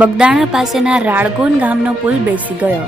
બગદાણા પાસેના રાળગોન ગામનો પુલ બેસી ગયો.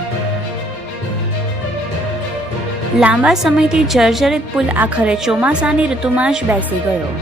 લાંબા સમયથી જર્જરિત પુલ આખરે ચોમાસાની ઋતુમાં જ બેસી ગયો.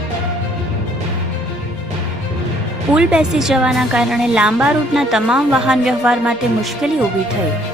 પુલ બેસી જવાના કારણે લાંબા રૂટના તમામ વાહન વ્યવહાર માટે મુશ્કેલી ઊભી થઈ.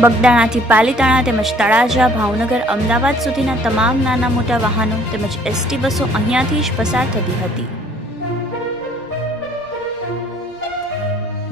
બગદાણાથી પાલીતાણા તેમજ તળાજા, ભાવનગર, અમદાવાદ સુધીના તમામ નાના મોટા વાહનો તેમજ એસટી બસો અહીંયાથી જ પસાર થતી હતી.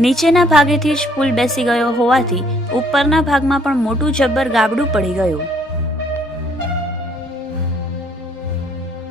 નીચેના ભાગેથી જ પુલ બેસી ગયો હોવાથી ઉપરના ભાગમાં પણ મોટું જબ્બર ગાબડું પડી ગયું.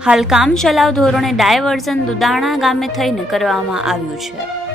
હાલ કામ ચલાવ ધોરણે ડાયવર્ઝન દુદાણા ગામે થઈને કરવામાં આવ્યું છે.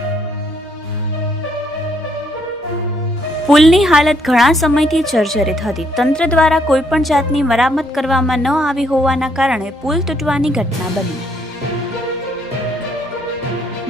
પુલની હાલત ઘણા સમયથી જર્જરિત હતી. તંત્ર દ્વારા કોઈપણ જાતની મરામત કરવામાં ન આવી હોવાના કારણે પુલ તૂટવાની ઘટના બની.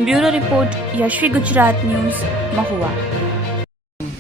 Bureau report, Yashvi Gujarat news, Mahuva.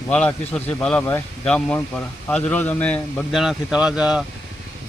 વાળા કિશોરસિંહ ભાલાભાઈ ગામ મણપર. આજરોજ અમે બગદાણાથી તળાજા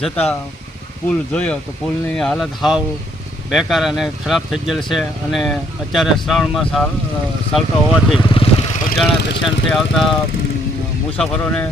જતા પુલ જોયો તો પુલની હાલત હાવ બેકાર અને ખરાબ થઈ ગયેલ છે અને અત્યારે શ્રાવણ માસ ચાલતો હોવાથી બગદાણા દર્શનથી આવતા મુસાફરોને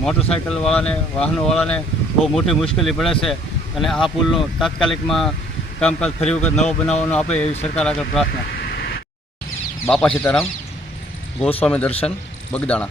મોટરસાઇકલવાળાને વાહનોવાળાને બહુ મોટી મુશ્કેલી પડે છે અને આ પુલનું તાત્કાલિકમાં કામકાજ ફરી વખત નવો બનાવવાનો આપે એવી સરકાર આગળ પ્રાર્થના. બાપા સીતારામ, ગોસ્વામી દર્શન, બગદાણા.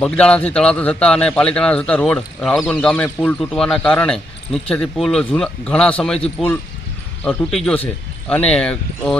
બગદાણાથી તળાતા જતા અને પાલીતાણા જતા રોડ, રાળગોન ગામે પુલ તૂટવાના કારણે નીચેથી પુલ જૂના, ઘણા સમયથી પુલ તૂટી ગયો છે અને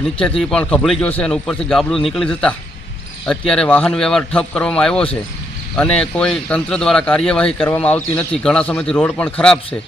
નીચેથી પણ ખભળી ગયો છે અને ઉપરથી ગાબડું નીકળી જતા અત્યારે વાહન વ્યવહાર ઠપ કરવામાં આવ્યો છે અને કોઈ તંત્ર દ્વારા કાર્યવાહી કરવામાં આવતી નથી. ઘણા સમયથી રોડ પણ ખરાબ છે.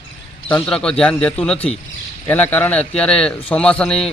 તંત્ર કોઈ ધ્યાન દેતું નથી. એના કારણે અત્યારે ચોમાસાની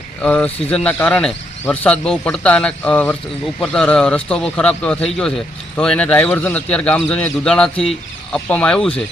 સિઝનના કારણે વરસાદ બહુ પડતા અને ઉપર રસ્તો બહુ ખરાબ થઈ ગયો છે. તો એને ડ્રાઈવર્ઝન અત્યારે ગામજનીય દુદાણાથી આપવામાં આવ્યું છે.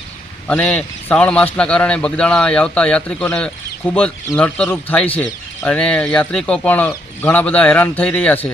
અને શ્રાવણ માસના કારણે બગદાણા આવતા યાત્રિકોને ખૂબ જ નડતરરૂપ થાય છે. અને યાત્રિકો પણ ઘણા બધા હેરાન થઈ રહ્યા છે.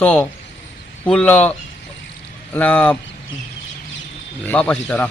તો પુલ બાપા સીતારામ